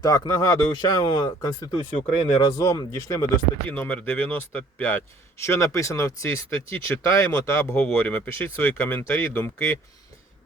Так, нагадую, вивчаємо Конституцію України разом. Дійшли ми до статті номер 95. Що написано в цій статті, читаємо та обговорюємо. Пишіть свої коментарі, думки,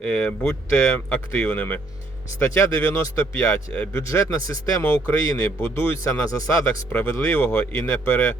е, будьте активними. Стаття 95. Е, Бюджетна система України будується на засадах справедливого і непере...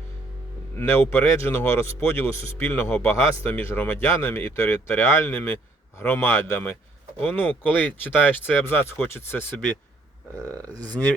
неупередженого розподілу суспільного багатства між громадянами і територіальними громадами. Ну, коли читаєш цей абзац, хочеться собі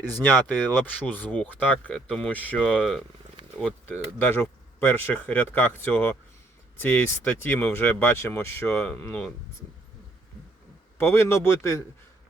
зняти лапшу з вух, так? Тому що от навіть в перших рядках цього, цієї статті ми вже бачимо, що ну, повинно бути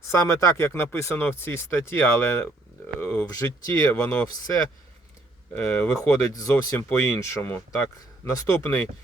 саме так, як написано в цій статті, але е, в житті воно все е, виходить зовсім по-іншому. Так? Наступний е,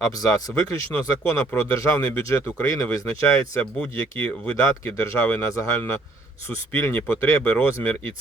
абзац. Виключно законом про державний бюджет України визначаються будь-які видатки держави на загальносуспільні потреби, розмір і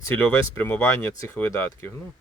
цільове спрямування цих видатків. Ну,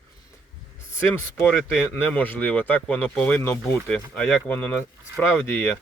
з цим спорити неможливо, так воно повинно бути. А як воно насправді є,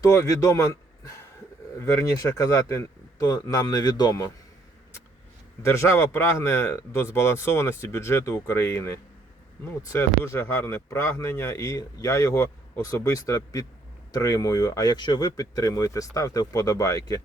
то відомо, верніше казати, то нам невідомо. Держава прагне до збалансованості бюджету України. Ну, це дуже гарне прагнення, і я його особисто підтримую. А якщо ви підтримуєте, ставте вподобайки.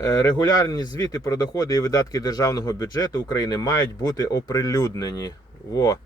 Е, Регулярні звіти про доходи і видатки державного бюджету України мають бути оприлюднені. Во.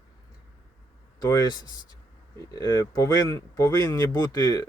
Тобто е, повин, повинні бути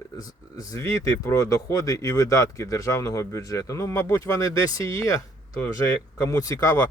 звіти про доходи і видатки державного бюджету. Ну, мабуть, вони десь і є. То вже кому цікаво,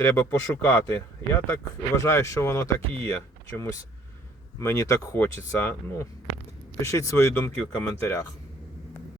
треба пошукати. Я так вважаю, що воно так і є. Чомусь мені так хочеться. Ну, пишіть свої думки в коментарях.